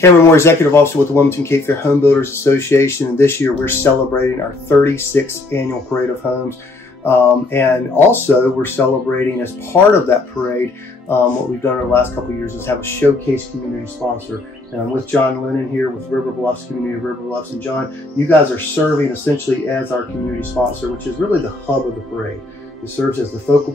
Cameron Moore, Executive Officer with the Wilmington Cape Fear Home Builders Association, and this year we're celebrating our 36th annual Parade of Homes. Um, and also, we're celebrating as part of that parade. Um, what we've done over the last couple years is have a showcase community sponsor. And I'm with John Lennon here with River Bluffs Community of River Bluffs. And John, you guys are serving essentially as our community sponsor, which is really the hub of the parade. It serves as the focal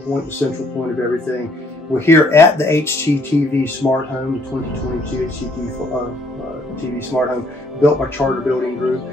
point, the central point of everything. We're here at the HGTV Smart Home, 2022 HGTV uh, uh, Smart Home, built by Charter Building Group.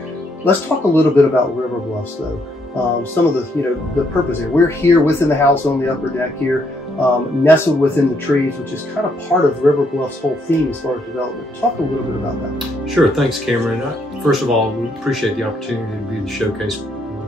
Let's talk a little bit about River Bluffs, though. Um, some of the, you know, the purpose here. We're here within the house on the upper deck here, um, nestled within the trees, which is kind of part of River Bluff's whole theme as far as development. Talk a little bit about that. Sure. Thanks, Cameron. I, first of all, we appreciate the opportunity to be the showcase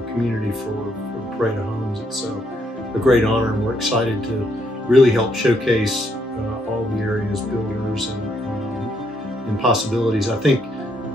community for, for Parade of Homes. It's a, a great honor, and we're excited to really help showcase uh, all the area's builders and, um, and possibilities. I think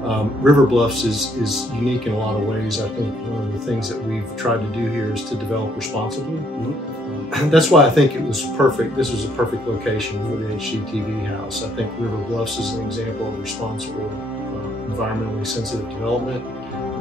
um, River Bluffs is, is unique in a lot of ways. I think one of the things that we've tried to do here is to develop responsibly. Uh, that's why I think it was perfect. This was a perfect location for the HGTV house. I think River Bluffs is an example of responsible, uh, environmentally sensitive development.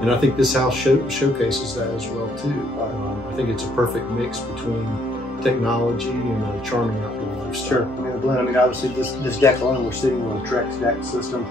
And I think this house show, showcases that as well too. Um, I think it's a perfect mix between technology and a charming outdoor lifestyle. Sure. I mean, Glenn, I mean, obviously this, this deck alone, we're sitting on a Trex deck system.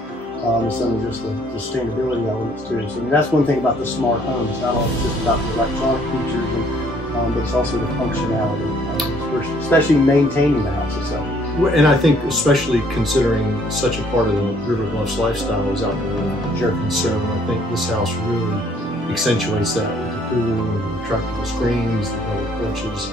Um, and some of just the, the sustainability elements too. So I mean, that's one thing about the smart home. It's not only just about the electronic features, and, um, but it's also the functionality, um, especially maintaining the house itself. And I think especially considering such a part of the River Bluffs lifestyle is outdoor. Sure. And so I think this house really accentuates that with the pool and the retractable screens, the porches.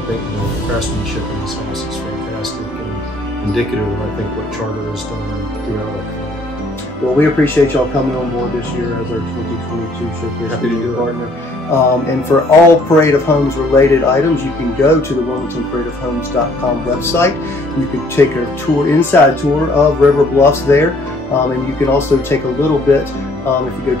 I think you know, the craftsmanship in this house is fantastic and indicative of, I think, what Charter has done throughout our Well, we appreciate y'all coming on board this year as our 2022 Showcase Happy to do partner. Um, and for all Parade of Homes related items, you can go to the WilmingtonParadeOfHomes.com website. You can take a tour, inside tour of River Bluffs there. Um, and you can also take a little bit um, if you go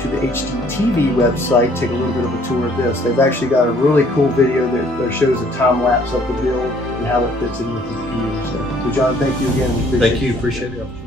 to the HGTV website, take a little bit of a tour of this. They've actually got a really cool video that, that shows a time lapse of the build and how it fits in with the community. So, so John, thank you again. thank you. Appreciate it.